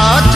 ஆத்த